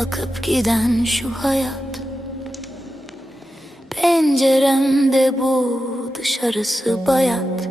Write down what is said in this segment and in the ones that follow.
akıp giden şu hayat. Penceremde bu dışarısı bayat.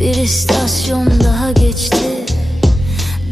Bir istasyon daha geçti.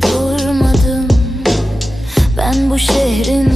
Durmadım. Ben bu şehrin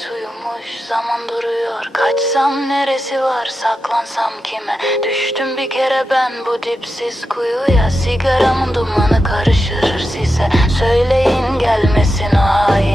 Herkes uyumuş zaman duruyor. Kaçsam neresi var saklansam kime? Düştüm bir kere ben bu dipsiz kuyuya. Sigaramın dumanı karışır size. Söyleyin gelmesin o hain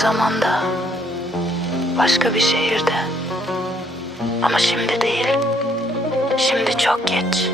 zamanda Başka bir şehirde. Ama şimdi değil Şimdi çok geç